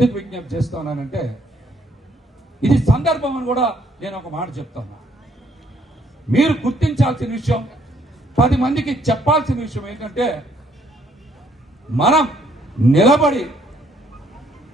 ఎందుకు విజ్ఞప్తి చేస్తున్నానంటే ఇది సందర్భం అని కూడా నేను ఒక మాట చెప్తాను మీరు గుర్తించాల్సిన విషయం పది మందికి చెప్పాల్సిన విషయం ఏంటంటే మనం నిలబడి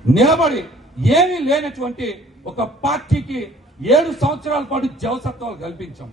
నిలబడి ఏమీ లేనటువంటి ఒక పార్టీకి ఏడు సంవత్సరాల పాటు జవసత్వాలు కల్పించాం.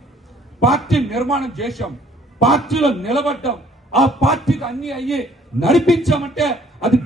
పార్టీ నిర్మాణం చేశాం. పార్టీలో నిలబడ్డాం. ఆ పార్టీకి అన్ని అయ్యి నడిపించామంటే అది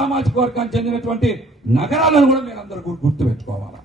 సామాజిక వర్గానికి చెందినటువంటి నగరాలను కూడా మీరు అందరూ గుర్తుపెట్టుకోవాలా?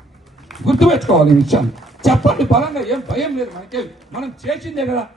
గుర్తుపెట్టుకోవాలి ఈ విషయాన్ని. చెప్పండి బలంగా ఏం భయం లేదు మనకేం. మనం చేసిందే కదా.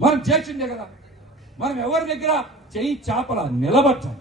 మనం చేసిందే కదా. మనం ఎవరి దగ్గర చెయ్యి చాపల నిలబడ్డాం.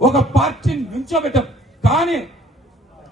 ఒక పార్టీని నుంచోబెట్టాం. కానీ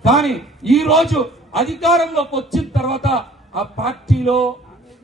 కానీ ఈ రోజు అధికారంలోకి వచ్చిన తర్వాత ఆ పార్టీలో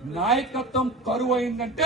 నాయకత్వం కరువు అయిందంటే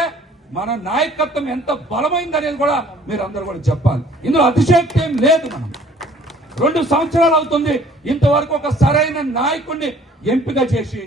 మన నాయకత్వం ఎంత బలమైంది అనేది కూడా మీరు అందరూ కూడా చెప్పాలి. ఇందులో అతిశయోక్తి ఏం లేదు మనం. రెండు సంవత్సరాలు అవుతుంది. ఇంతవరకు ఒక సరైన నాయకుడిని ఎంపిక చేసి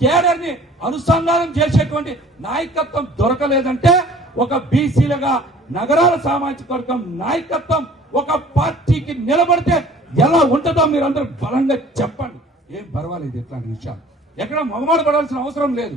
కేడర్ని అనుసంధానం చేసేటువంటి నాయకత్వం దొరకలేదంటే ఒక బీసీలుగా నగరాల సామాజిక వర్గం నాయకత్వం ఒక పార్టీకి నిలబడితే ఎలా ఉంటుందో మీరందరూ బలంగా చెప్పండి. ఏం పర్వాలేదు ఇట్లాంటి విషయాలు. ఎక్కడ మొగమాడు పడాల్సిన అవసరం లేదు.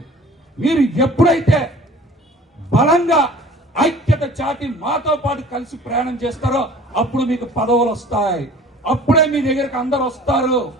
మీరు ఎప్పుడైతే బలంగా ఐక్యత చాటి మాతో పాటు కలిసి ప్రయాణం చేస్తారో అప్పుడు మీకు పదవులు వస్తాయి. అప్పుడే మీ దగ్గరికి అందరు వస్తారు.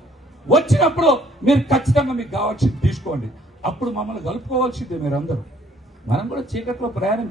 వచ్చినప్పుడు మీరు ఖచ్చితంగా మీకు కావాల్సింది తీసుకోండి. అప్పుడు మమ్మల్ని కలుపుకోవాల్సిందే మీరందరూ. మనం కూడా చీకట్లో ప్రయాణం